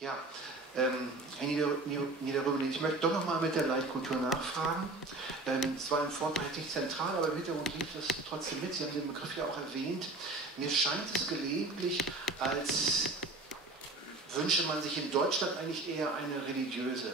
Ja, ähm, Herr Niederrüben, ich möchte doch nochmal mit der Leitkultur nachfragen. Ähm, es war im Vortrag nicht zentral, aber im Hintergrund lief es trotzdem mit. Sie haben den Begriff ja auch erwähnt. Mir scheint es gelegentlich, als wünsche man sich in Deutschland eigentlich eher eine religiöse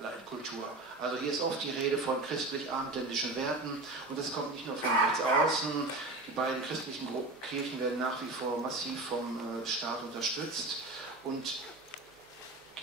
Leitkultur. Also hier ist oft die Rede von christlich-abendländischen Werten und das kommt nicht nur von rechts außen. Die beiden christlichen Kirchen werden nach wie vor massiv vom äh, Staat unterstützt. Und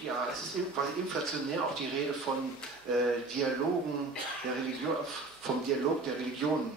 ja, es ist quasi inflationär auch die Rede von äh, Dialogen der Religion, vom Dialog der Religionen.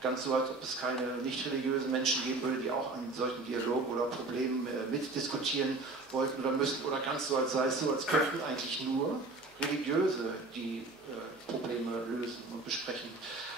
Ganz so, als ob es keine nicht religiösen Menschen geben würde, die auch an solchen Dialogen oder Problemen äh, mitdiskutieren wollten oder müssten. Oder ganz so, als sei es so, als könnten eigentlich nur Religiöse die äh, Probleme lösen und besprechen.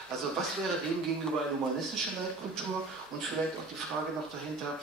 Also was wäre dem gegenüber eine humanistische Leitkultur? Und vielleicht auch die Frage noch dahinter,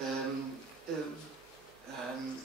ähm, äh, ähm,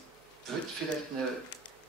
wird vielleicht eine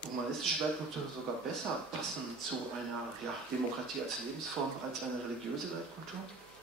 humanistische Leitkultur sogar besser passen zu einer ja, Demokratie als Lebensform als eine religiöse Leitkultur?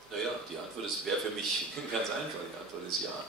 Naja, die Antwort wäre für mich ganz einfach. Die Antwort ist ja.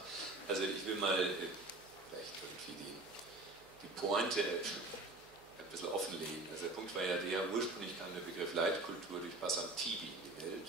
Also ich will mal äh, vielleicht irgendwie die, die Pointe ein bisschen offenlegen. Also der Punkt war ja der, ursprünglich kam der Begriff Leitkultur durch Bassam Tibi in die Welt.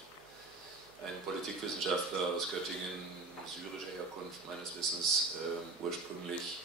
Ein Politikwissenschaftler aus Göttingen, syrischer Herkunft meines Wissens, äh, ursprünglich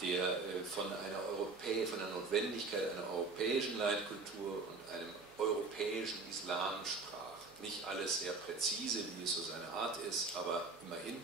der äh, von einer Europä von der Notwendigkeit einer europäischen Leitkultur und einem europäischen Islam sprach. Nicht alles sehr präzise, wie es so seine Art ist, aber immerhin,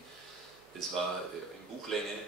es war äh, in Buchlänge,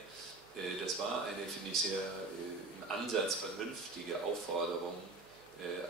äh, das war eine, finde ich, sehr im Ansatz vernünftige Aufforderung,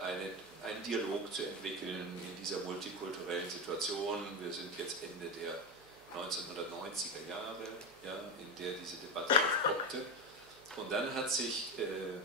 eine, einen Dialog zu entwickeln in dieser multikulturellen Situation. Wir sind jetzt Ende der 1990er Jahre, ja, in der diese Debatte aufpoppte. Und dann hat sich äh,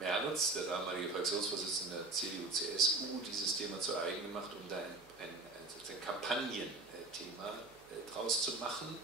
Merz, der damalige Fraktionsvorsitzende der CDU-CSU, dieses Thema zu eigen gemacht, um da ein, ein, ein, ein Kampagnenthema äh, draus zu machen.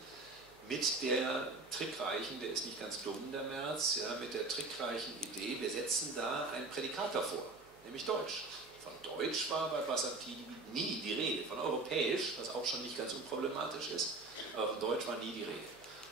Mit der trickreichen, der ist nicht ganz dumm, der Merz, ja, mit der trickreichen Idee, wir setzen da ein Prädikat davor, nämlich Deutsch. Von Deutsch war bei Bassanti nie die Rede, von Europäisch, was auch schon nicht ganz unproblematisch ist, aber von Deutsch war nie die Rede.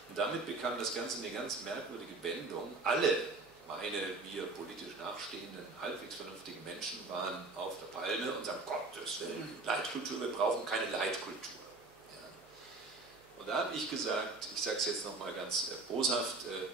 Und damit bekam das Ganze eine ganz merkwürdige Wendung. Alle meine mir politisch nachstehenden, halbwegs vernünftigen Menschen waren auf der Palme und sagten, Gottes Willen, Leitkultur, wir brauchen keine Leitkultur. Ja. Und da habe ich gesagt, ich sage es jetzt nochmal ganz äh, boshaft, äh,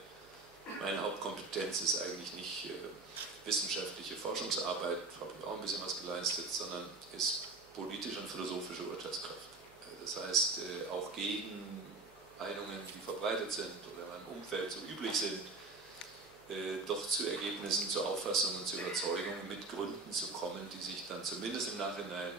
meine Hauptkompetenz ist eigentlich nicht äh, wissenschaftliche Forschungsarbeit, habe ich auch ein bisschen was geleistet, sondern ist politische und philosophische Urteilskraft. Das heißt, auch gegen Meinungen, die verbreitet sind oder in meinem Umfeld so üblich sind, äh, doch zu Ergebnissen, zu Auffassungen, zu Überzeugungen mit Gründen zu kommen, die sich dann zumindest im Nachhinein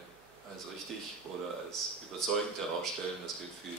als richtig oder als überzeugend herausstellen. Das gilt für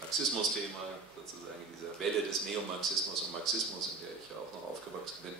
Marxismus-Thema, sozusagen in dieser Welle des Neomarxismus und Marxismus, in der ich ja auch noch aufgewachsen bin,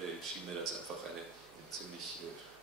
äh, schien mir das einfach eine, eine ziemlich äh,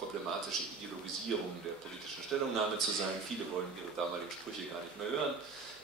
problematische Ideologisierung der politischen Stellungnahme zu sein. Viele wollen ihre damaligen Sprüche gar nicht mehr hören.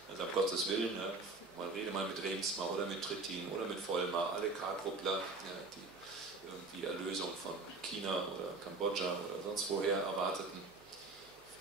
Also um Gottes Willen, ja, man rede mal mit Remsmar oder mit Trittin oder mit Vollmar, alle K-Gruppler, ja, die irgendwie Erlösung von China oder Kambodscha oder sonst woher erwarteten.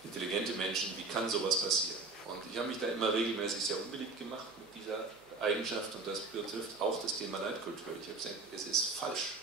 Intelligente Menschen, wie kann sowas passieren? Und ich habe mich da immer regelmäßig sehr unbeliebt gemacht mit dieser Eigenschaft und das betrifft auch das Thema Leitkultur. Ich habe gesagt, es ist falsch,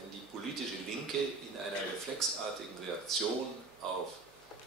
wenn die politische Linke in einer reflexartigen Reaktion auf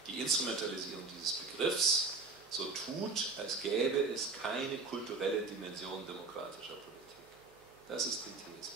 die Instrumentalisierung dieses Begriffs so tut, als gäbe es keine kulturelle Dimension demokratischer Politik. Das ist die These.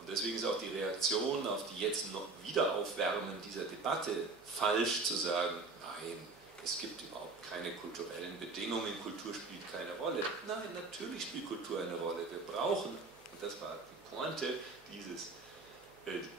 Und deswegen ist auch die Reaktion auf die jetzt noch Wiederaufwärmen dieser Debatte falsch zu sagen, nein, es gibt überhaupt keine kulturellen Bedingungen, Kultur spielt keine Rolle. Nein, natürlich spielt Kultur eine Rolle. Wir brauchen, und das war die Pointe dieses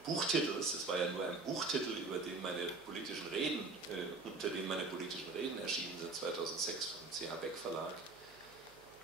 Buchtitels, das war ja nur ein Buchtitel, über den meine politischen Reden, äh, unter dem meine politischen Reden erschienen sind, 2006 vom CH Beck Verlag.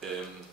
Ähm,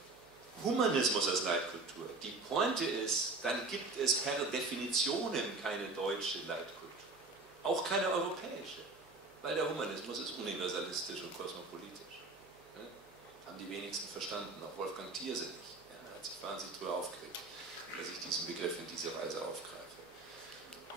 Humanismus als Leitkultur. Die Pointe ist, dann gibt es per Definition keine deutsche Leitkultur, auch keine europäische, weil der Humanismus ist universalistisch und kosmopolitisch. Ne? Haben die wenigsten verstanden, auch Wolfgang Thierse nicht. Er hat sich wahnsinnig darüber aufgeregt, dass ich diesen Begriff in dieser Weise aufgreife.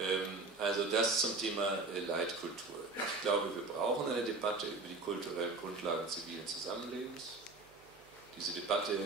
Ähm, also das zum Thema äh, Leitkultur. Ich glaube, wir brauchen eine Debatte über die kulturellen Grundlagen zivilen Zusammenlebens. Diese Debatte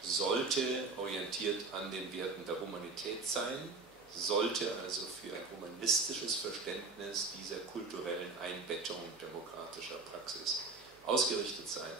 sollte orientiert an den Werten der Humanität sein, sollte also für ein humanistisches Verständnis dieser kulturellen Einbettung demokratischer Praxis ausgerichtet sein.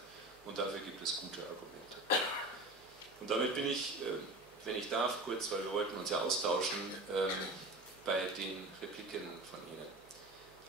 Und dafür gibt es gute Argumente. Und damit bin ich, ähm, wenn ich darf, kurz, weil wir wollten uns ja austauschen, ähm, bei den Repliken von Ihnen.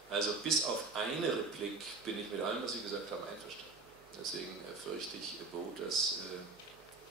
Also bis auf eine Replik bin ich mit allem, was Sie gesagt haben, einverstanden. Deswegen äh, fürchte ich, beruht das äh,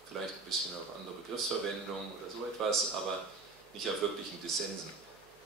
vielleicht ein bisschen auf andere Begriffsverwendung oder so etwas, aber nicht auf wirklichen Dissensen.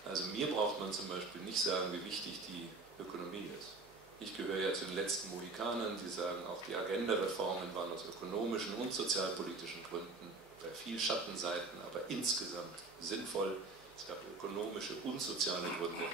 Also mir braucht man zum Beispiel nicht sagen, wie wichtig die Ökonomie ist. Ich gehöre ja zu den letzten Mohikanern, die sagen, auch die Agenda-Reformen waren aus ökonomischen und sozialpolitischen Gründen bei viel Schattenseiten, aber insgesamt sinnvoll. Es gab ökonomische und soziale Gründe,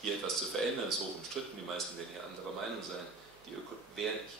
hier etwas zu verändern. Ist hoch umstritten, die meisten werden hier anderer Meinung sein. Die Öko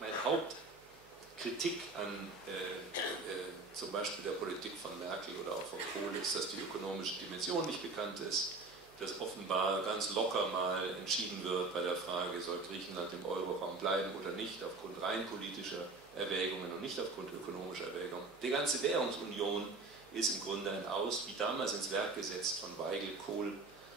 meine Hauptkritik an äh, äh, zum Beispiel der Politik von Merkel oder auch von Kohl ist, dass die ökonomische Dimension nicht bekannt ist, dass offenbar ganz locker mal entschieden wird bei der Frage, soll Griechenland im Euroraum bleiben oder nicht, aufgrund rein politischer Erwägungen und nicht aufgrund ökonomischer Erwägungen. Die ganze Währungsunion ist im Grunde ein Aus, wie damals ins Werk gesetzt von Weigel, Kohl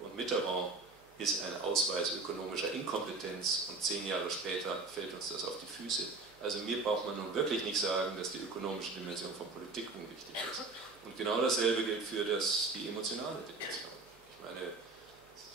und Mitterrand, ist ein Ausweis ökonomischer Inkompetenz und zehn Jahre später fällt uns das auf die Füße. Also mir braucht man nun wirklich nicht sagen, dass die ökonomische Dimension von Politik unwichtig ist. Und genau dasselbe gilt für das, die emotionale Dimension. Ich meine,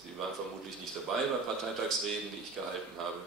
Sie waren vermutlich nicht dabei bei Parteitagsreden, die ich gehalten habe.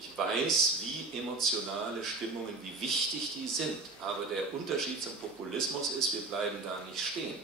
Ich weiß, wie emotionale Stimmungen, wie wichtig die sind. Aber der Unterschied zum Populismus ist, wir bleiben da nicht stehen,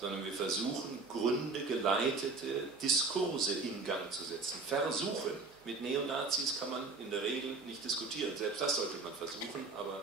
sondern wir versuchen, gründegeleitete Diskurse in Gang zu setzen. Versuchen. Mit Neonazis kann man in der Regel nicht diskutieren. Selbst das sollte man versuchen, aber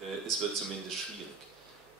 äh, es wird zumindest schwierig.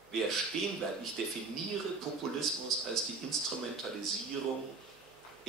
Wer stehen bleibt, ich definiere Populismus als die Instrumentalisierung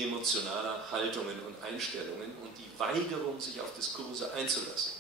emotionaler Haltungen und Einstellungen und die Weigerung, sich auf Diskurse einzulassen.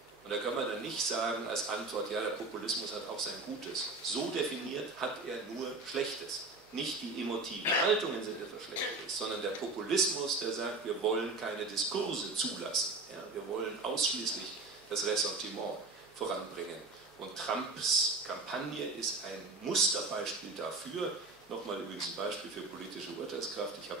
Und da kann man dann nicht sagen als Antwort, ja, der Populismus hat auch sein Gutes. So definiert hat er nur Schlechtes nicht die emotiven Haltungen sind etwas Schlechtes, sondern der Populismus, der sagt, wir wollen keine Diskurse zulassen. Ja, wir wollen ausschließlich das Ressentiment voranbringen. Und Trumps Kampagne ist ein Musterbeispiel dafür. Nochmal übrigens ein Beispiel für politische Urteilskraft. Ich habe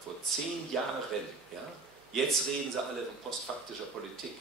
vor zehn Jahren, ja, jetzt reden sie alle von postfaktischer Politik,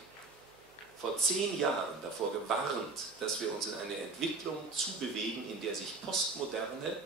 vor zehn Jahren davor gewarnt, dass wir uns in eine Entwicklung zubewegen, in der sich Postmoderne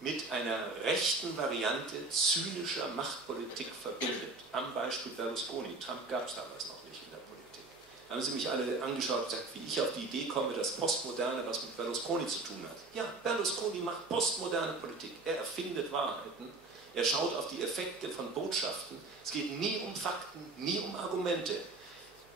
mit einer rechten Variante zynischer Machtpolitik verbindet. Am Beispiel Berlusconi. Trump gab es damals noch nicht in der Politik. Da haben sie mich alle angeschaut und gesagt, wie ich auf die Idee komme, dass Postmoderne was mit Berlusconi zu tun hat. Ja, Berlusconi macht postmoderne Politik. Er erfindet Wahrheiten. Er schaut auf die Effekte von Botschaften. Es geht nie um Fakten, nie um Argumente.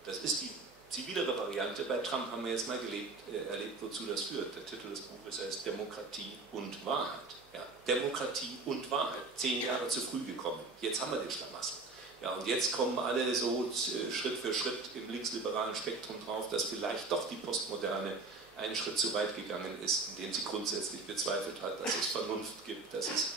Das ist die zivilere Variante. Bei Trump haben wir jetzt mal gelebt, äh, erlebt, wozu das führt. Der Titel des Buches heißt Demokratie und Wahrheit. Ja, Demokratie und Wahrheit. Zehn Jahre zu früh gekommen. Jetzt haben wir den Schlamassel. Ja, und jetzt kommen alle so äh, Schritt für Schritt im linksliberalen Spektrum drauf, dass vielleicht doch die Postmoderne einen Schritt zu weit gegangen ist, indem sie grundsätzlich bezweifelt hat, dass es Vernunft gibt, dass es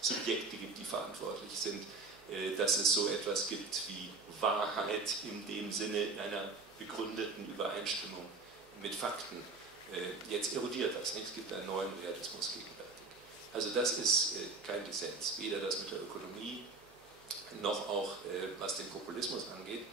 Subjekte gibt, die verantwortlich sind, äh, dass es so etwas gibt wie Wahrheit in dem Sinne einer begründeten Übereinstimmung mit Fakten. Äh, jetzt erodiert das. Nicht? Es gibt einen neuen Realismus gegenwärtig. Also das ist kein Dissens, weder das mit der Ökonomie noch auch äh, was den Populismus angeht.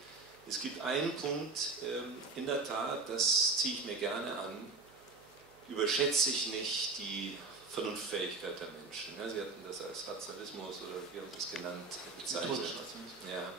Es gibt einen Punkt, ähm, in der Tat, das ziehe ich mir gerne an, überschätze ich nicht die Vernunftfähigkeit der Menschen. Sie hatten das als Rationalismus oder wie haben Sie es genannt bezeichnet. Ja,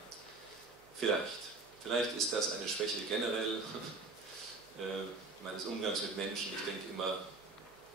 vielleicht. Vielleicht ist das eine Schwäche generell äh, meines Umgangs mit Menschen. Ich denke immer,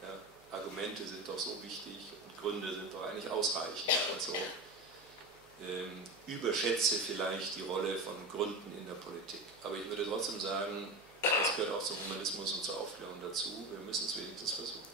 ja, Argumente sind doch so wichtig und Gründe sind doch eigentlich ausreichend. Also ähm, überschätze vielleicht die Rolle von Gründen in der Politik. Aber ich würde trotzdem sagen, das gehört auch zum Humanismus und zur Aufklärung dazu. Wir müssen es wenigstens versuchen.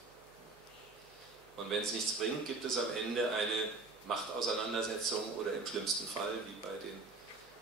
Und wenn es nichts bringt, gibt es am Ende eine Machtauseinandersetzung oder im schlimmsten Fall, wie bei den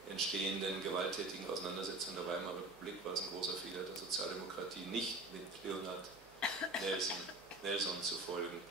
entstehenden gewalttätigen Auseinandersetzungen der Weimarer Republik war es ein großer Fehler der Sozialdemokratie, nicht mit Leonard Nelson, Nelson zu folgen,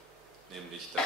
nämlich da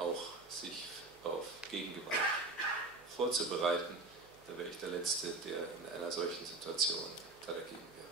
auch sich auf Gegengewalt vorzubereiten. Da wäre ich der Letzte, der in einer solchen Situation da dagegen wäre.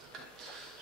Danke.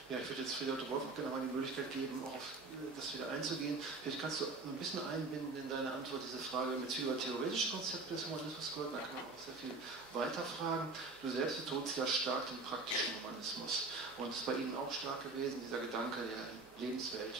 Ja, ich würde jetzt Friedrich Wolf auch gerne mal die Möglichkeit geben, auch auf das wieder einzugehen. Vielleicht kannst du ein bisschen einbinden in deine Antwort diese Frage mit über theoretische Konzepte des Humanismus gehört, da kann man auch sehr viel weiter fragen. Du selbst betonst ja stark den praktischen Humanismus und es ist bei Ihnen auch stark gewesen, dieser Gedanke der Lebenswelt,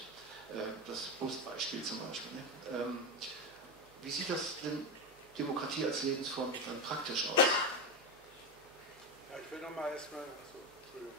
äh, das Brustbeispiel zum Beispiel. Ne? Wie sieht das denn Demokratie als Lebensform dann praktisch aus? Ja, ich will nochmal erstmal. Achso, Entschuldigung.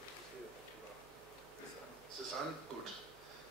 Ist es an? Gut.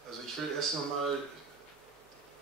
Also ich will erst nochmal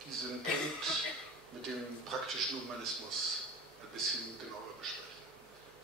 diesen Punkt mit dem praktischen Humanismus ein bisschen genauer besprechen.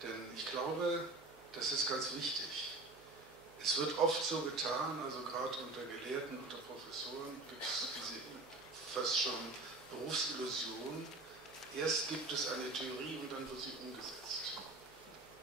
Denn ich glaube, das ist ganz wichtig. Es wird oft so getan, also gerade unter Gelehrten, unter Professoren gibt es diese fast schon Berufsillusion. Erst gibt es eine Theorie und dann wird sie umgesetzt.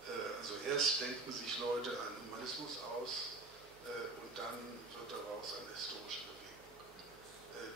Äh, also erst denken sich Leute einen Humanismus aus äh, und dann wird daraus eine historische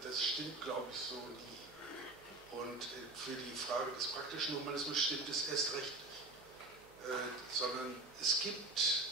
das stimmt, glaube ich, so nie. Und äh, für die Frage des praktischen Humanismus stimmt es erst recht nicht. Äh, sondern es gibt,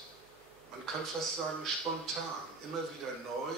man kann fast sagen, spontan, immer wieder neu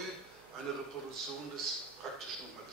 eine Reproduktion des praktischen Humanismus.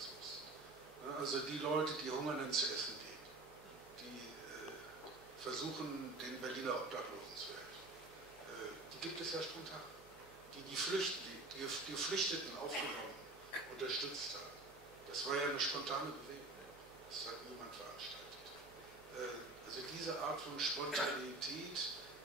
Also die Leute, die Hungernden zu essen gehen, die äh, versuchen, den Berliner Obdachlosen zu helfen, äh, die gibt es ja spontan. Die die, Flücht, die, die Geflüchteten aufgenommen unterstützt haben. Das war ja eine spontane Bewegung. Das hat niemand veranstaltet. Äh, also diese Art von Spontaneität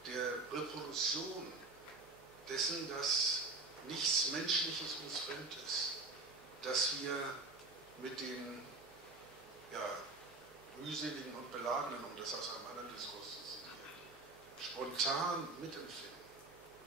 der Reproduktion dessen, dass nichts Menschliches uns fremd ist, dass wir mit den ja, mühseligen und beladenen, um das aus einem anderen Diskurs zu zitieren, spontan mitempfinden,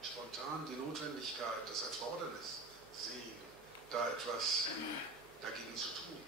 spontan die Notwendigkeit, das Erfordernis sehen, da etwas dagegen zu tun.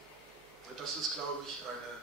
Das ist, glaube ich, eine,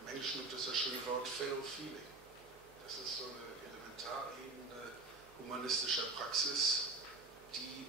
im Englischen gibt es das schöne Wort Fellow Feeling. Das ist so eine Elementarebene humanistischer Praxis, die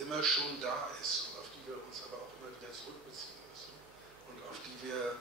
immer schon da ist und auf die wir uns aber auch wieder zurückbeziehen müssen und auf die wir,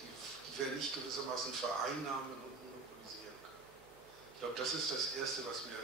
die, die wir nicht gewissermaßen vereinnahmen und monopolisieren können. Ich glaube, das ist das Erste, was wir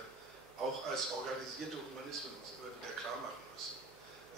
auch als organisierte Humanismen uns immer wieder klar machen müssen,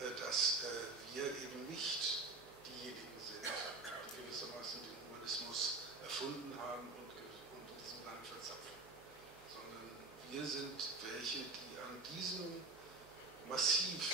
äh, dass äh, wir eben nicht diejenigen sind, die gewissermaßen den Humanismus erfunden haben und, und in diesem Land verzapfen, sondern wir sind welche, die an diesem Massiv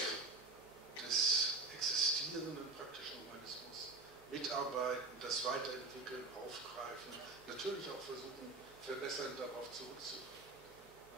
existierenden praktischen Humanismus mitarbeiten, das weiterentwickeln, aufgreifen, natürlich auch versuchen, verbessern, darauf zurückzukommen.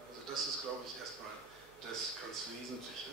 Also das ist, glaube ich, erstmal das ganz Wesentliche.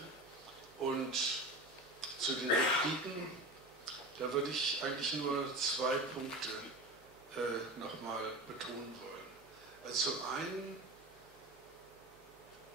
Und zu den Repliken, da würde ich eigentlich nur zwei Punkte äh, nochmal betonen wollen. Also zum einen,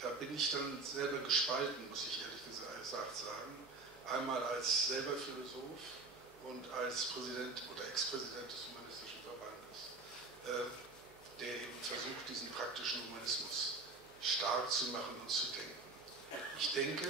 da bin ich dann selber gespalten, muss ich ehrlich gesagt sagen. Einmal als selber Philosoph und als Präsident oder Ex-Präsident des Humanistischen Verbandes, äh, der eben versucht, diesen praktischen Humanismus stark zu machen und zu denken. Ich denke,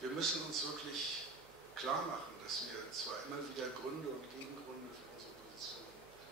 wir müssen uns wirklich klar machen, dass wir zwar immer wieder Gründe und Gegengründe für unsere Position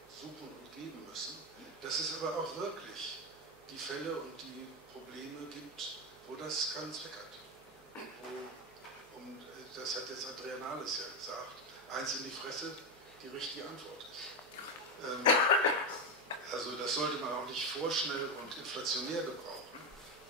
suchen und geben müssen, dass es aber auch wirklich die Fälle und die Probleme gibt, wo das keinen Zweck hat. Wo, das hat jetzt Adrianales ja gesagt, eins in die Fresse, die richtige Antwort ist. Ähm, also das sollte man auch nicht vorschnell und inflationär gebrauchen,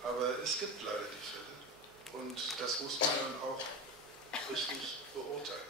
aber es gibt leider die Fälle und das muss man dann auch richtig beurteilen.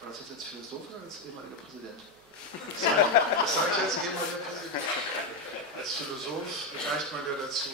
War das jetzt Philosoph oder als ehemaliger Präsident? Das sage ich als ehemaliger Präsident. Als Philosoph reicht man ja dazu,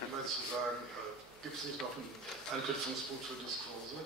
immer zu sagen, äh, gibt es nicht noch einen Anknüpfungspunkt für Diskurse?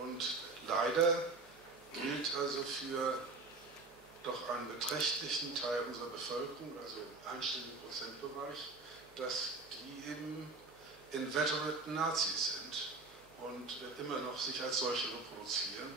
Und leider gilt also für doch einen beträchtlichen Teil unserer Bevölkerung, also im einstelligen Prozentbereich, dass die eben inveterate Nazis sind und immer noch sich als solche reproduzieren.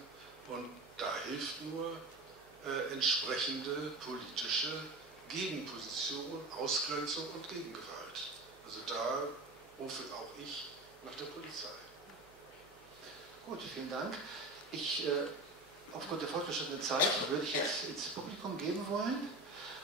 Und da hilft nur äh, entsprechende politische Gegenposition, Ausgrenzung und Gegengewalt. Also da rufe auch ich nach der Polizei. Gut, vielen Dank. Ich, äh, aufgrund der fortgeschrittenen Zeit würde ich jetzt ins Publikum geben wollen.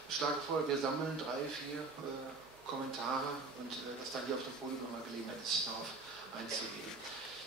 Ich schlage vor, wir sammeln drei, vier äh, Kommentare und äh, dass dann hier auf dem Podium nochmal Gelegenheit ist, darauf einzugehen.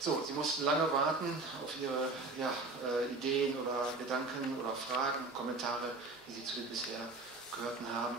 So, Sie mussten lange warten auf Ihre ja, äh, Ideen oder Gedanken oder Fragen, Kommentare, die Sie zu den bisher gehörten haben.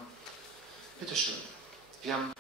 Bitte schön. Wir haben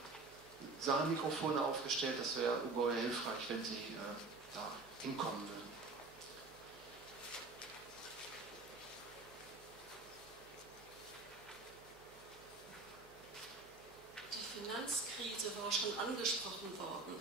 Saalmikrofone aufgestellt, das wäre ungeheuer hilfreich, wenn Sie äh, da hinkommen würden. Die Finanzkrise war schon angesprochen worden.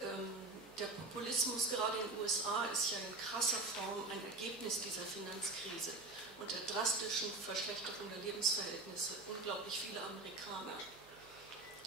Ähm, der Populismus gerade in den USA ist ja in krasser Form ein Ergebnis dieser Finanzkrise und der drastischen Verschlechterung der Lebensverhältnisse unglaublich viele Amerikaner.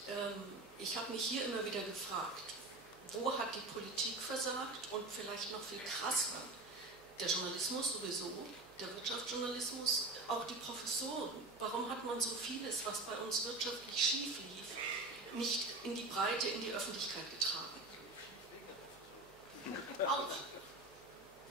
Ähm, ich habe mich hier immer wieder gefragt, wo hat die Politik versagt und vielleicht noch viel krasser, der Journalismus sowieso, der Wirtschaftsjournalismus, auch die Professoren. Warum hat man so vieles, was bei uns wirtschaftlich schief lief, nicht in die Breite, in die Öffentlichkeit getragen? Auch.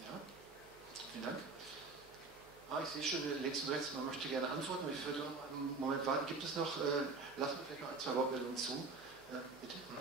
Ja, vielen Dank. Ah, ich sehe schon, links und rechts, man möchte gerne antworten. Ich würde noch einen Moment warten. Gibt es noch, äh, lassen wir vielleicht noch ein, zwei Wortmeldungen zu. Äh, bitte. Hm?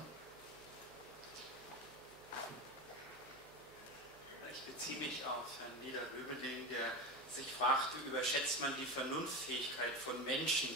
Ich beziehe mich auf Herrn Niederlöbeling, der sich fragte, überschätzt man die Vernunftfähigkeit von Menschen?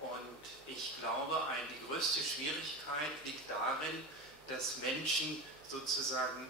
Und ich glaube, die größte Schwierigkeit liegt darin, dass Menschen sozusagen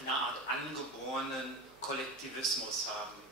eine Art angeborenen Kollektivismus haben.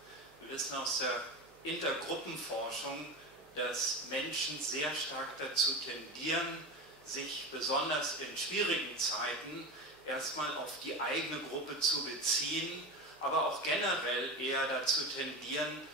Wir wissen aus der Intergruppenforschung, dass Menschen sehr stark dazu tendieren, sich besonders in schwierigen Zeiten erstmal auf die eigene Gruppe zu beziehen, aber auch generell eher dazu tendieren,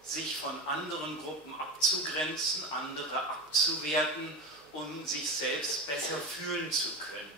sich von anderen Gruppen abzugrenzen, andere abzuwerten, um sich selbst besser fühlen zu können.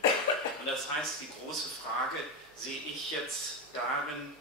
Und das heißt, die große Frage sehe ich jetzt darin,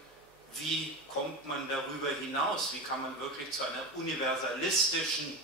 wie kommt man darüber hinaus? Wie kann man wirklich zu einer universalistischen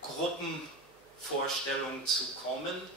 Gruppenvorstellung zu kommen?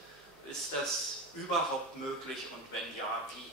Ist das überhaupt möglich und wenn ja, wie?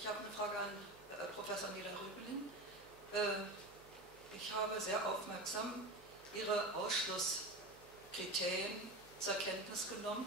Ich habe eine Frage an Professor Nila Röbelin. Äh, ich habe sehr aufmerksam Ihre Ausschlusskriterien zur Kenntnis genommen,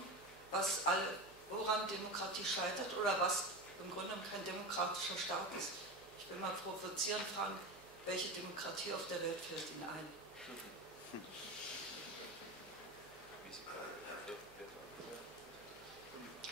was alle, woran Demokratie scheitert oder was im Grunde kein demokratischer Staat ist. Ich will mal provozieren, fragen, welche Demokratie auf der Welt fällt Ihnen ein?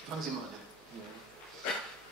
Fangen Sie mal an.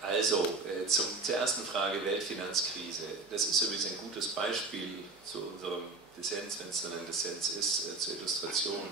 Also, äh, zum, zur ersten Frage Weltfinanzkrise. Das ist übrigens ein gutes Beispiel zu unserem Dissens, wenn es dann ein Dissens ist, äh, zur Illustration.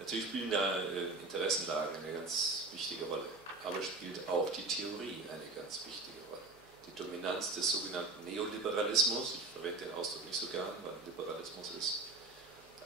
Natürlich spielen da äh, Interessenlagen eine ganz wichtige Rolle, aber spielt auch die Theorie eine ganz wichtige Rolle. Die Dominanz des sogenannten Neoliberalismus, ich verwende den Ausdruck nicht so gern, weil Liberalismus ist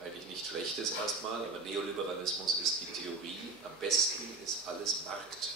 eigentlich nicht Schlechtes erstmal, aber Neoliberalismus ist die Theorie, am besten ist alles Markt.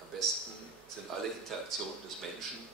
Am besten sind alle Interaktionen des Menschen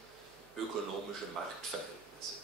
ökonomische Marktverhältnisse.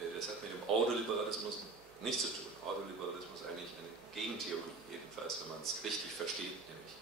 Äh, das hat mit dem Ordoliberalismus nichts zu tun. Ordoliberalismus ist eigentlich eine Gegentheorie, jedenfalls, wenn man es richtig versteht, nämlich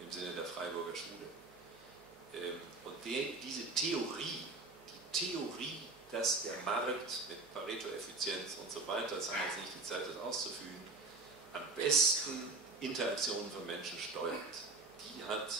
im Sinne der Freiburger Schule. Ähm, und diese Theorie, die Theorie, dass der Markt mit Pareto-Effizienz und so weiter, das haben wir jetzt nicht die Zeit, das auszuführen, am besten Interaktionen von Menschen steuert, die hat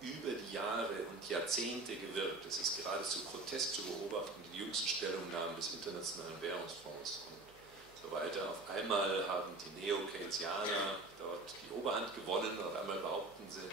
über die Jahre und Jahrzehnte gewirkt. Es ist geradezu grotesk zu beobachten, die jüngsten Stellungnahmen des Internationalen Währungsfonds und so weiter. Auf einmal haben die Neo-Keynesianer dort die Oberhand gewonnen, auf einmal behaupten sie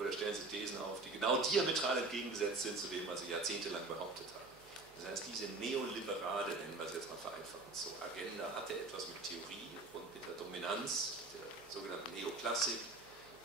oder stellen sie Thesen auf, die genau diametral entgegengesetzt sind zu dem, was sie jahrzehntelang behauptet haben. Das heißt, diese neoliberale, nennen wir es jetzt mal vereinfachend so, Agenda hatte etwas mit Theorie und mit der Dominanz der sogenannten Neoklassik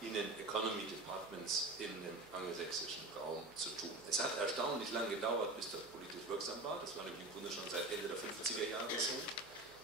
in den Economy Departments in dem angelsächsischen Raum zu tun. Es hat erstaunlich lange gedauert, bis das politisch wirksam war. Das war nämlich im Grunde schon seit Ende der 50er Jahre so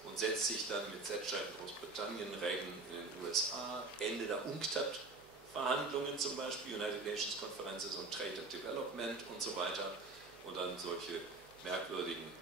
und setzt sich dann mit Thatcher in Großbritannien, Reagan in den USA, Ende der UNCTAD-Verhandlungen zum Beispiel, United Nations Conferences on Trade and Development und so weiter und dann solche merkwürdigen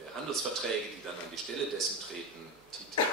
äh, Handelsverträge, die dann an die Stelle dessen treten, TTIP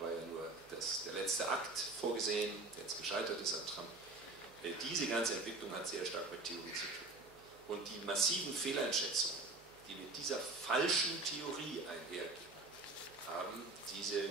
war ja nur das, der letzte Akt vorgesehen, der jetzt gescheitert ist an Trump. Diese ganze Entwicklung hat sehr stark mit Theorie zu tun. Und die massiven Fehleinschätzungen, die mit dieser falschen Theorie einhergehen, haben diese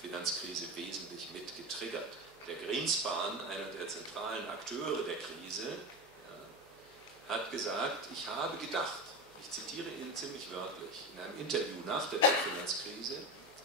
Finanzkrise wesentlich mit getriggert. Der Greenspan, einer der zentralen Akteure der Krise, ja, hat gesagt, ich habe gedacht, ich zitiere ihn ziemlich wörtlich, in einem Interview nach der Finanzkrise,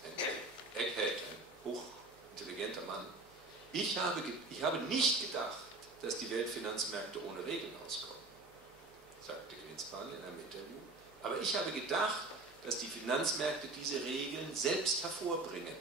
ein Egghead, ein hochintelligenter Mann, ich habe, ich habe nicht gedacht, dass die Weltfinanzmärkte ohne Regeln auskommen, sagte Greenspan in einem Interview. Aber ich habe gedacht, dass die Finanzmärkte diese Regeln selbst hervorbringen.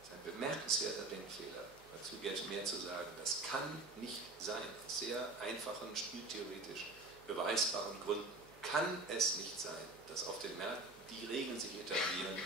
Das ist ein bemerkenswerter Denkfehler. Dazu gilt mehr zu sagen. Das kann nicht sein. Aus sehr einfachen, spieltheoretisch beweisbaren Gründen kann es nicht sein, dass auf den Märkten die Regeln sich etablieren,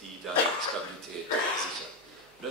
die da Stabilität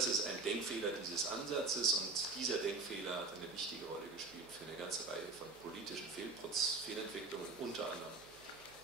das ist ein Denkfehler dieses Ansatzes und dieser Denkfehler hat eine wichtige Rolle gespielt für eine ganze Reihe von politischen Fehlentwicklungen, unter anderem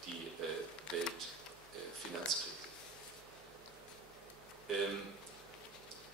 die äh, Weltfinanzkrise. Äh, ähm,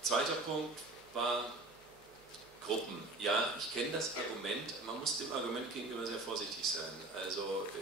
zweiter Punkt war Gruppen. Ja, ich kenne das Argument, man muss dem Argument gegenüber sehr vorsichtig sein. Also äh,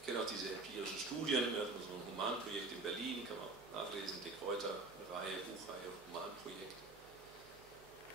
ich kenne auch diese empirischen Studien, wir hatten so ein Humanprojekt in Berlin, kann man auch nachlesen, Dick Reuter, Reihe, Buchreihe, Romanprojekt.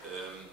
Ähm,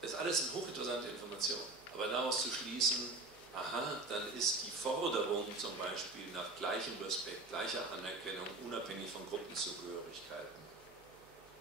das alles sind hochinteressante Informationen. Aber daraus zu schließen, aha, dann ist die Forderung zum Beispiel nach gleichem Respekt, gleicher Anerkennung, unabhängig von Gruppenzugehörigkeiten,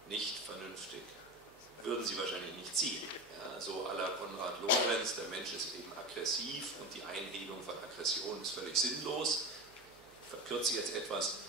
nicht vernünftig. Würden Sie wahrscheinlich nicht ziehen. Ja, so à la Konrad Lorenz, der Mensch ist eben aggressiv und die Einhebung von Aggression ist völlig sinnlos. Ich verkürze jetzt etwas.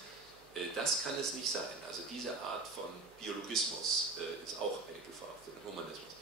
Äh, das kann es nicht sein. Also diese Art von Biologismus äh, ist auch eine Gefahr für den Humanismus.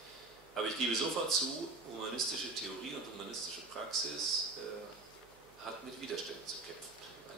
Aber ich gebe sofort zu, humanistische Theorie und humanistische Praxis äh, hat mit Widerständen zu kämpfen.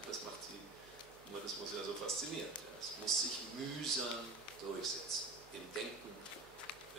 Das macht die Humanismus ja so faszinierend. Es muss sich mühsam durchsetzen im Denken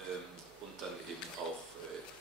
ähm, und dann eben auch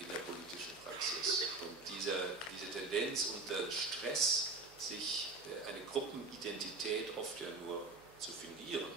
in der politischen Praxis. Und dieser, diese Tendenz unter Stress, sich eine Gruppenidentität oft ja nur zu fingieren,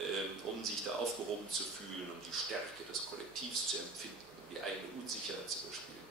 ähm, um sich da aufgehoben zu fühlen, um die Stärke des Kollektivs zu empfinden, um die eigene Unsicherheit zu überspielen,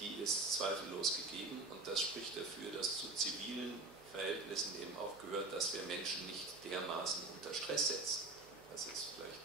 die ist zweifellos gegeben und das spricht dafür, dass zu zivilen Verhältnissen eben auch gehört, dass wir Menschen nicht dermaßen unter Stress setzen. Das ist vielleicht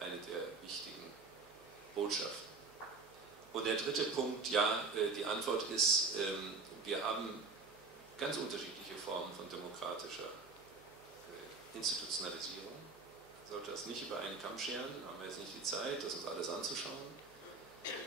eine der wichtigen Botschaften. Und der dritte Punkt, ja, äh, die Antwort ist, ähm, wir haben ganz unterschiedliche Formen von demokratischer äh, Institutionalisierung. Man sollte das nicht über einen Kamm scheren, haben wir jetzt nicht die Zeit, das uns alles anzuschauen.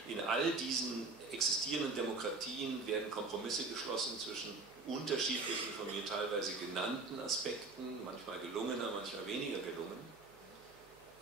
In all diesen existierenden Demokratien werden Kompromisse geschlossen zwischen unterschiedlichen, von mir teilweise genannten Aspekten, manchmal gelungener, manchmal weniger gelungen.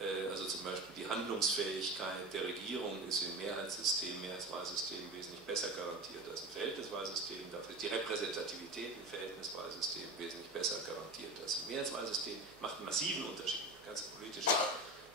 Äh, also zum Beispiel die Handlungsfähigkeit der Regierung ist im Mehrheitssystem, Mehrheitswahlsystem wesentlich besser garantiert als im Verhältniswahlsystem. Dafür ist die Repräsentativität im Verhältniswahlsystem wesentlich besser garantiert als im Mehrheitswahlsystem. Macht einen massiven Unterschied. Der ganze politische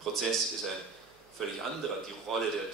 Prozess ist ein völlig anderer. Die Rolle der,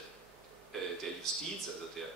äh, der Justiz, also der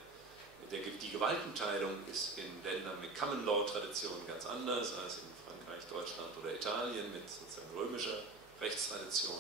der, die Gewaltenteilung ist in Ländern mit Common Law Tradition ganz anders als in Frankreich, Deutschland oder Italien mit sozusagen römischer Rechtstradition.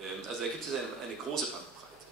Ähm, also da gibt es eine, eine große Bandbreite.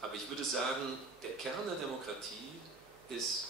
Aber ich würde sagen, der Kern der Demokratie ist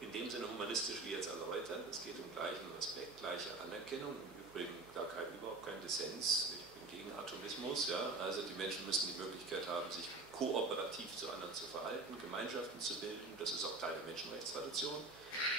in dem Sinne humanistisch wie jetzt erläutert. Es geht um gleichen Respekt, gleiche Anerkennung. Im Übrigen da kein, überhaupt kein Dissens. Ich bin gegen Atomismus. Ja? Also die Menschen müssen die Möglichkeit haben, sich kooperativ zu anderen zu verhalten, Gemeinschaften zu bilden. Das ist auch Teil der Menschenrechtstradition.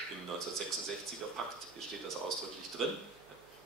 Im 1966er Pakt steht das ausdrücklich drin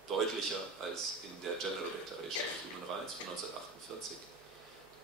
deutlicher als in der General Declaration of Human Rights von 1948.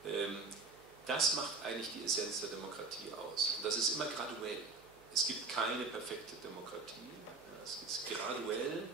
Ähm, das macht eigentlich die Essenz der Demokratie aus. Und das ist immer graduell. Es gibt keine perfekte Demokratie. Es ist graduell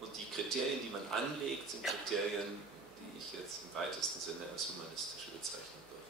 und die Kriterien, die man anlegt, sind Kriterien, die ich jetzt im weitesten Sinne als humanistische bezeichnen würde.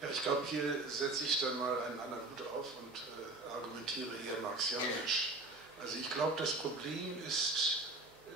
Ja, ich glaube, hier setze ich dann mal einen anderen Hut auf und äh, argumentiere eher marxianisch. Also ich glaube, das Problem ist,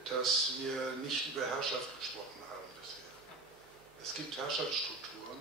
dass wir nicht über Herrschaft gesprochen haben bisher. Es gibt Herrschaftsstrukturen,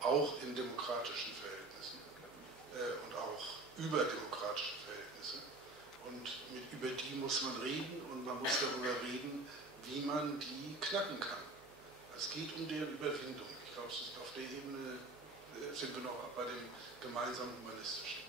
auch in demokratischen Verhältnissen äh, und auch überdemokratische Verhältnisse. Und mit, über die muss man reden und man muss darüber reden, wie man die knacken kann. Es geht um deren Überwindung. Ich glaube, auf der Ebene äh, sind wir noch bei dem gemeinsamen humanistischen.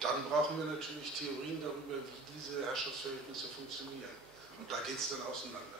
Dann brauchen wir natürlich Theorien darüber, wie diese Herrschaftsverhältnisse funktionieren. Und da geht es dann auseinander.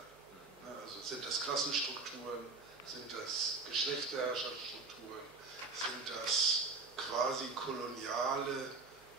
Also sind das Klassenstrukturen, sind das Geschlechterherrschaftsstrukturen, sind das quasi koloniale,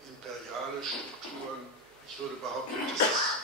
imperiale Strukturen. Ich würde behaupten, ist,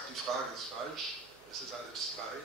die Frage ist falsch. Es ist alles drei.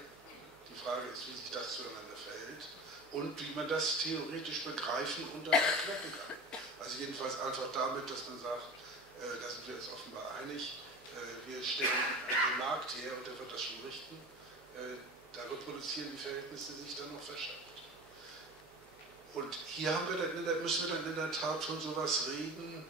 Die Frage ist, wie sich das zueinander verhält und wie man das theoretisch begreifen und dann erklären kann. Also jedenfalls einfach damit, dass man sagt, da sind wir uns offenbar einig, äh, wir stellen den Markt her und der wird das schon richten. Äh, da reproduzieren die Verhältnisse sich dann noch verschärft. Und hier wir dann müssen wir dann in der Tat von sowas reden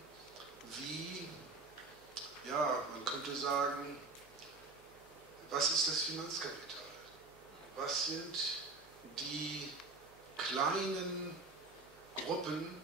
wie, ja, man könnte sagen, was ist das Finanzkapital? Was sind die kleinen Gruppen,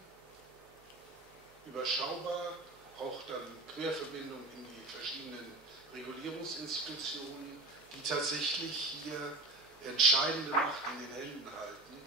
überschaubar, auch dann Querverbindungen in die verschiedenen Regulierungsinstitutionen, die tatsächlich hier entscheidende Macht in den Händen halten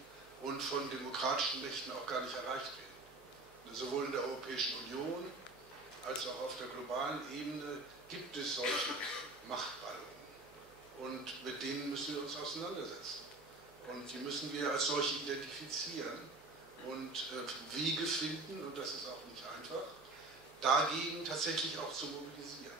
und von demokratischen Mächten auch gar nicht erreicht werden. Sowohl in der Europäischen Union als auch auf der globalen Ebene gibt es solche Machtballungen. Und mit denen müssen wir uns auseinandersetzen. Und die müssen wir als solche identifizieren und äh, Wege finden, und das ist auch nicht einfach, dagegen tatsächlich auch zu mobilisieren.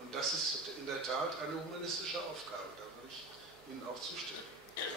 Und das ist in der Tat eine humanistische Aufgabe, da würde ich Ihnen auch zustimmen.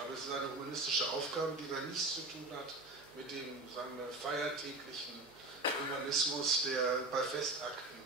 Aber es ist eine humanistische Aufgabe, die da nichts zu tun hat mit dem, sagen wir, feiertäglichen Humanismus, der bei Festakten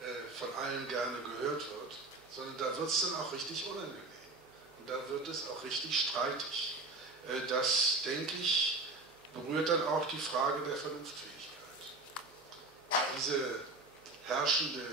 äh, von allen gerne gehört wird, sondern da wird es dann auch richtig unangenehm. Und da wird es auch richtig streitig. Äh, das, denke ich, berührt dann auch die Frage der Vernunftfähigkeit. Diese herrschende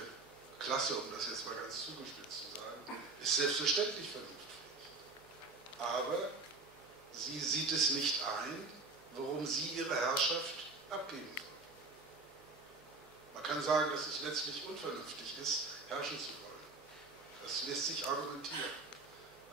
Klasse, um das jetzt mal ganz zugespitzt zu sagen, ist selbstverständlich vernunftfähig. Aber sie sieht es nicht ein, warum sie ihre Herrschaft abgeben soll. Man kann sagen, dass es letztlich unvernünftig ist, herrschen zu wollen. Das lässt sich argumentieren.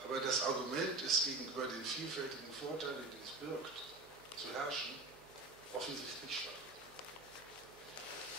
Aber das Argument ist gegenüber den vielfältigen Vorteilen, die es birgt, zu herrschen, offensichtlich schwach.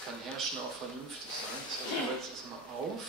Kann Herrschen auch vernünftig sein? Das hören wir jetzt erstmal auf.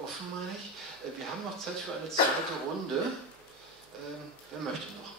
Offen meine ich. Äh, wir haben noch Zeit für eine zweite Runde. Ähm, wer möchte noch?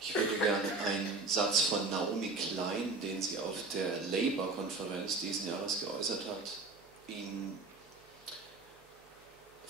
Ich würde gerne einen Satz von Naomi Klein, den sie auf der Labour-Konferenz diesen Jahres geäußert hat, Ihnen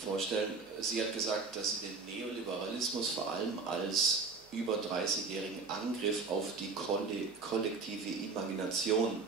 vorstellen. Sie hat gesagt, dass sie den Neoliberalismus vor allem als über 30-jährigen Angriff auf die kollektive Imagination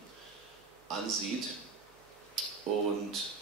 ansieht und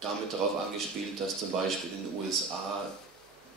damit darauf angespielt, dass zum Beispiel in den USA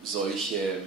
solche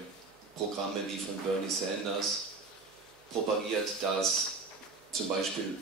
Programme wie von Bernie Sanders propagiert, dass zum Beispiel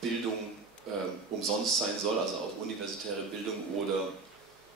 Bildung äh, umsonst sein soll, also auch universitäre Bildung oder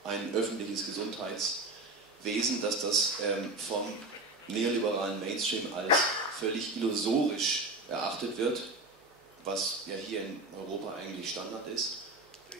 ein öffentliches Gesundheitswesen, dass das ähm, vom neoliberalen Mainstream als völlig illusorisch erachtet wird, was ja hier in Europa eigentlich Standard ist.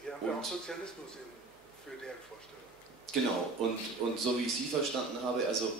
Hier haben wir auch Sozialismus in, für deren Vorstellung. Genau, und, und so wie ich Sie verstanden habe, also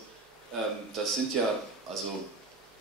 ähm, das sind ja, also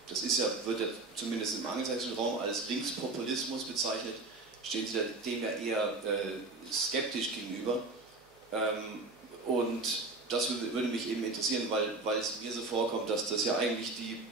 das ist ja, wird ja zumindest im angelsächsischen Raum als Linkspopulismus bezeichnet, stehen Sie dem ja eher äh, skeptisch gegenüber. Ähm, und das würde mich eben interessieren, weil, weil es mir so vorkommt, dass das ja eigentlich die,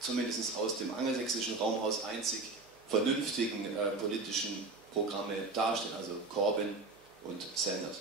zumindest aus dem angelsächsischen Raumhaus einzig vernünftigen äh, politischen Programme darstellen, also Corbyn und Sanders.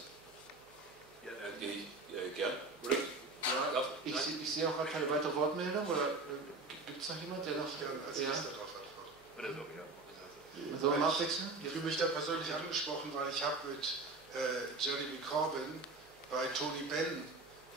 Ja, da gehe ich äh, gern. Oder? Ja, ich, ich, sehe auch gar keine weitere Wortmeldung. Oder äh, gibt es noch jemand, der noch. Ja, als ja. darauf antwortet. Oder so, ja. Sollen wir abwechseln? Ich fühle mich da persönlich angesprochen, weil ich habe mit äh, Jeremy Corbyn bei Tony Benn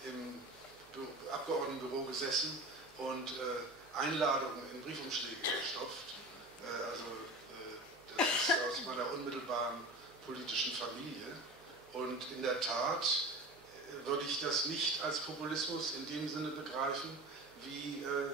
im Abgeordnetenbüro gesessen und äh, Einladungen in Briefumschläge gestopft. Äh, also äh, das ist aus meiner unmittelbaren politischen Familie. Und in der Tat äh, würde ich das nicht als Populismus in dem Sinne begreifen, wie äh,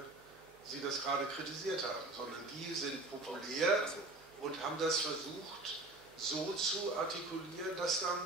Sie das gerade kritisiert haben, sondern die sind populär und haben das versucht so zu artikulieren, dass dann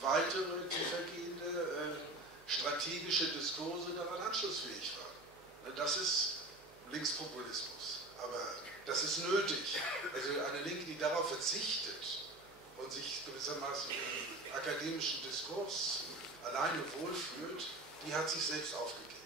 weitere tiefergehende strategische Diskurse daran anschlussfähig waren. Das ist Linkspopulismus. Aber das ist nötig. Also eine Linke, die darauf verzichtet und sich gewissermaßen im akademischen Diskurs alleine wohlfühlt, die hat sich selbst aufgegeben.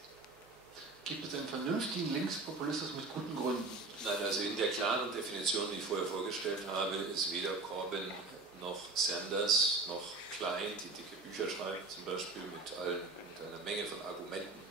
Gibt es einen vernünftigen Linkspopulismus mit guten Gründen? Nein, also in der klaren Definition, die ich vorher vorgestellt habe, ist weder Corbyn noch Sanders noch Klein, die dicke Bücher schreibt, zum Beispiel mit, allen, mit einer Menge von Argumenten,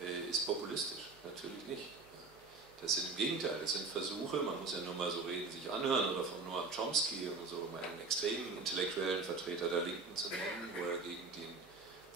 äh, ist populistisch. Natürlich nicht. Das sind im Gegenteil, das sind Versuche, man muss ja nur mal so reden, sich anhören, oder von Noam Chomsky oder so, um einen extremen intellektuellen Vertreter der Linken zu nennen, wo er gegen den,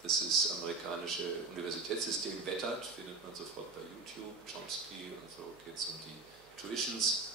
das ist amerikanische Universitätssystem wettert, findet man sofort bei YouTube, Chomsky und so geht es um die Tuitions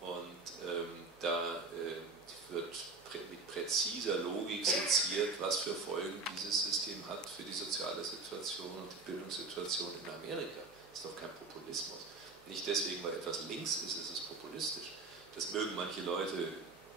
und ähm, da äh, wird mit präziser Logik seziert, was für Folgen dieses System hat für die soziale Situation und die Bildungssituation in Amerika. Das ist doch kein Populismus. Nicht deswegen, weil etwas links ist, ist es populistisch. Das mögen manche Leute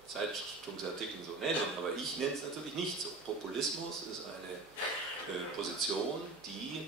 Zeitungsartikeln so nennen, aber ich nenne es natürlich nicht so. Populismus ist eine äh, Position, die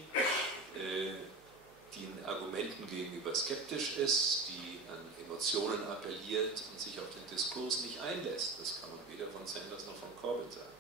äh, den Argumenten gegenüber skeptisch ist, die an Emotionen appelliert und sich auf den Diskurs nicht einlässt. Das kann man weder von Sanders noch von Corbyn sagen.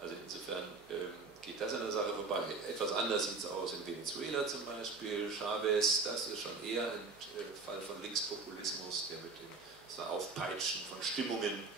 Also insofern ähm, geht das an der Sache vorbei. Etwas anders sieht es aus in Venezuela zum Beispiel. Chavez, das ist schon eher ein äh, Fall von Linkspopulismus, der mit dem so Aufpeitschen von Stimmungen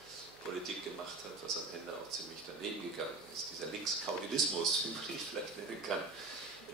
Politik gemacht hat, was am Ende auch ziemlich daneben gegangen ist. Dieser Linkskaudilismus, wie man ihn vielleicht nennen kann,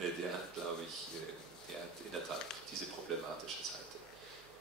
äh, der hat, glaube ich, äh, der hat in der Tat diese problematische Seite.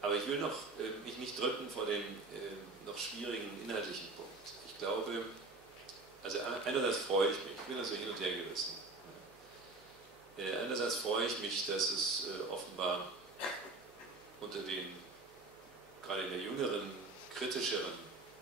Aber ich will noch, mich nicht drücken vor dem noch schwierigen inhaltlichen Punkt. Ich glaube, also einerseits freue ich mich, ich bin also hin und her gerissen. Äh, einerseits freue ich mich, dass es äh, offenbar unter den, gerade in der jüngeren, kritischeren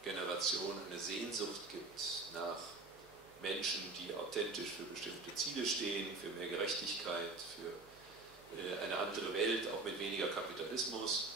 Generation eine Sehnsucht gibt nach Menschen, die authentisch für bestimmte Ziele stehen, für mehr Gerechtigkeit, für äh, eine andere Welt, auch mit weniger Kapitalismus.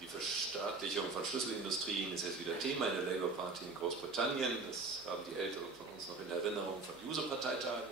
Die Verstaatlichung von Schlüsselindustrien ist jetzt wieder Thema in der Labour Party in Großbritannien. Das haben die Älteren von uns noch in Erinnerung von User-Parteitagen.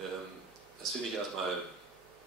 Ähm, das finde ich erstmal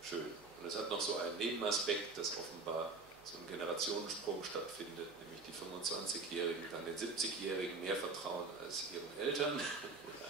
schön. Und es hat noch so einen Nebenaspekt, dass offenbar so ein Generationensprung stattfindet, nämlich die 25-Jährigen dann den 70-Jährigen mehr vertrauen als ihren Eltern.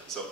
Also,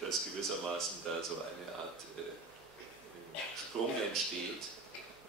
dass gewissermaßen da so eine Art äh, Sprung entsteht,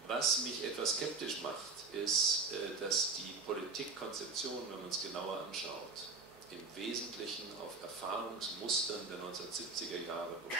was mich etwas skeptisch macht ist, äh, dass die Politikkonzeption, wenn man es genauer anschaut, im Wesentlichen auf Erfahrungsmustern der 1970er Jahre beruht.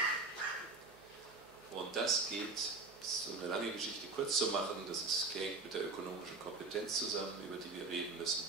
Und das geht, so eine lange Geschichte kurz zu machen, das ist, hängt mit der ökonomischen Kompetenz zusammen, über die wir reden müssen.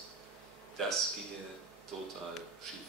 Das ginge total schief.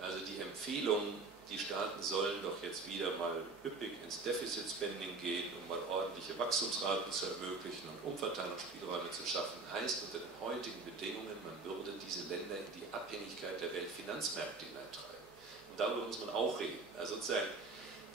Also die Empfehlung, die Staaten sollen doch jetzt wieder mal üppig ins Deficit Spending gehen, um mal ordentliche Wachstumsraten zu ermöglichen und Umverteilungsspielräume zu schaffen, heißt unter den heutigen Bedingungen, man würde diese Länder in die Abhängigkeit der Weltfinanzmärkte hineintreiben. Und darüber muss man auch reden. Also sozusagen,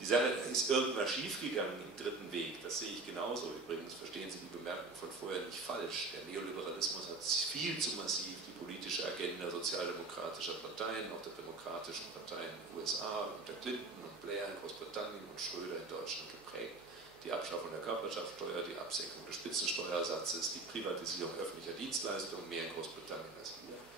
die Sache ist irgendwas schiefgegangen im dritten Weg, das sehe ich genauso übrigens, verstehen Sie die Bemerkung von vorher nicht falsch. Der Neoliberalismus hat viel zu massiv die politische Agenda sozialdemokratischer Parteien, auch der demokratischen Parteien in den USA unter Clinton und Blair in Großbritannien und Schröder in Deutschland geprägt. Die Abschaffung der Körperschaftssteuer, die Absenkung des Spitzensteuersatzes, die Privatisierung öffentlicher Dienstleistungen, mehr in Großbritannien als hier.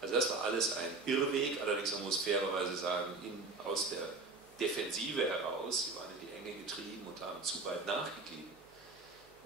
Also das war alles ein Irrweg, allerdings man muss fairerweise sagen, in, aus der Defensive heraus, sie waren in die Enge getrieben und haben zu weit nachgegeben.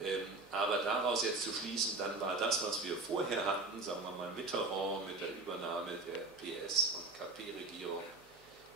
Ähm, aber daraus jetzt zu schließen, dann war das, was wir vorher hatten, sagen wir mal Mitterrand mit der Übernahme der PS- und KP-Regierung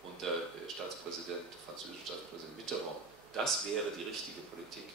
unter äh, Staatspräsident, französischen Staatspräsident Mitterrand, das wäre die richtige Politik.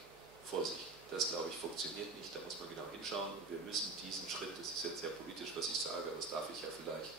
Vorsicht, das glaube ich funktioniert nicht, da muss man genau hinschauen. Wir müssen diesen Schritt, das ist jetzt sehr politisch, was ich sage, aber das darf ich ja vielleicht,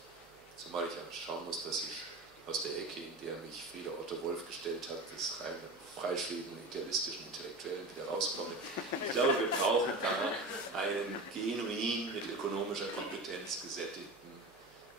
zumal ich schauen muss, dass ich aus der Ecke, in der mich Frieder Otto Wolf gestellt hat, des rein freischwebenden, idealistischen Intellektuellen wieder rauskomme. Ich glaube, wir brauchen da einen genuin mit ökonomischer Kompetenz gesättigten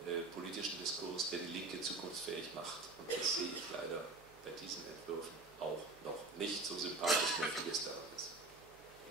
äh, politischen Diskurs, der die Linke zukunftsfähig macht. Und das sehe ich leider bei diesen Entwürfen auch noch nicht so sympathisch, wie vieles daran ist.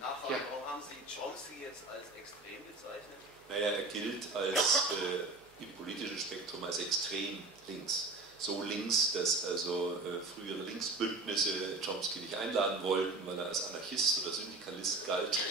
Nachfrage, ja. warum haben Sie Chomsky jetzt als extrem bezeichnet? Naja, er gilt als, äh, im politischen Spektrum als extrem links so links, dass also äh, frühere Linksbündnisse Chomsky nicht einladen wollten, weil er als Anarchist oder Syndikalist galt.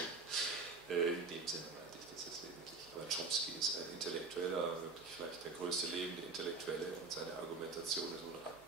Äh, in dem Sinne meinte ich das jetzt lediglich. Aber Chomsky ist ein Intellektueller, wirklich vielleicht der größte lebende Intellektuelle und seine Argumentation ist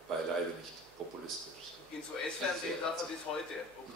beileibe nicht populistisch. Ins US-Fernsehen darf er bis heute,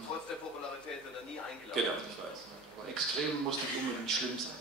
trotz der Popularität wird er nie eingeladen. Genau, ich weiß. Aber extrem muss nicht unbedingt schlimm sein.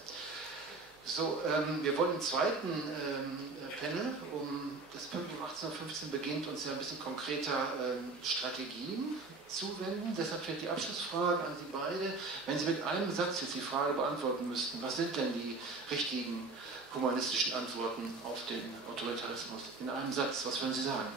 So, ähm, wir wollen im zweiten ähm, Panel, um das Pünktlich um 18.15 beginnt, uns ja ein bisschen konkreter ähm, Strategien zuwenden. Deshalb fällt die Abschlussfrage an Sie beide. Wenn Sie mit einem Satz jetzt die Frage beantworten müssten, was sind denn die richtigen humanistischen Antworten auf den Autoritarismus? In einem Satz, was würden Sie sagen?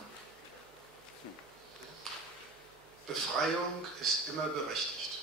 Befreiung ist immer berechtigt.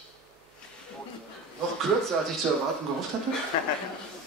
Noch kürzer, als ich zu erwarten gehofft hatte?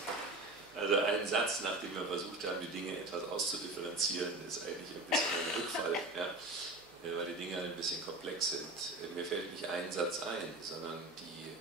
Also ein Satz, nachdem wir versucht haben, die Dinge etwas auszudifferenzieren, ist eigentlich ein bisschen ein Rückfall, ja, weil die Dinge ein bisschen komplex sind. Mir fällt nicht ein Satz ein, sondern die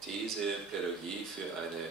These, Plädoyer für eine,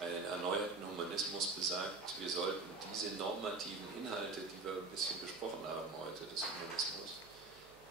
einen erneuerten Humanismus besagt, wir sollten diese normativen Inhalte, die wir ein bisschen besprochen haben heute, des Humanismus,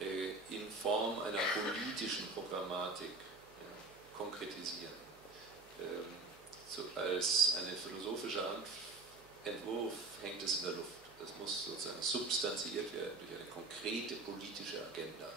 äh, in Form einer politischen Programmatik konkretisieren. So als ein philosophischer Entwurf hängt es in der Luft. Das muss sozusagen substanziiert werden durch eine konkrete politische Agenda.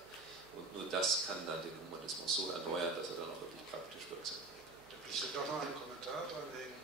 Und nur das kann dann den Humanismus so erneuern, dass er dann auch wirklich praktisch wirksam wird. Ich will doch noch einen Kommentar dranhängen.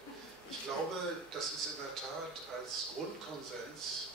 Ich glaube, das ist in der Tat als Grundkonsens,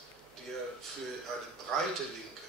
der für eine breite Linke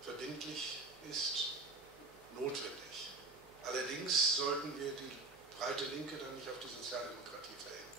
verbindlich ist, notwendig. Allerdings sollten wir die breite Linke dann nicht auf die Sozialdemokratie verhängen,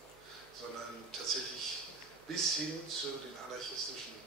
sondern tatsächlich bis hin zu den anarchistischen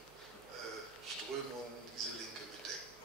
äh, Strömungen diese Linke mitdenken.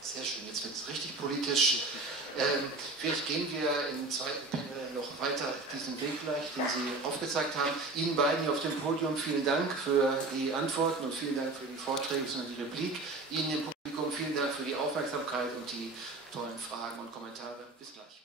Sehr schön, jetzt wird es richtig politisch. Ähm, vielleicht gehen wir im zweiten Panel noch weiter diesen Weg gleich, den Sie aufgezeigt haben. Ihnen beiden hier auf dem Podium vielen Dank für die Antworten und vielen Dank für die Vorträge und die Replik. Ihnen im Publikum vielen Dank für die Aufmerksamkeit und die tollen Fragen und Kommentare. Bis gleich.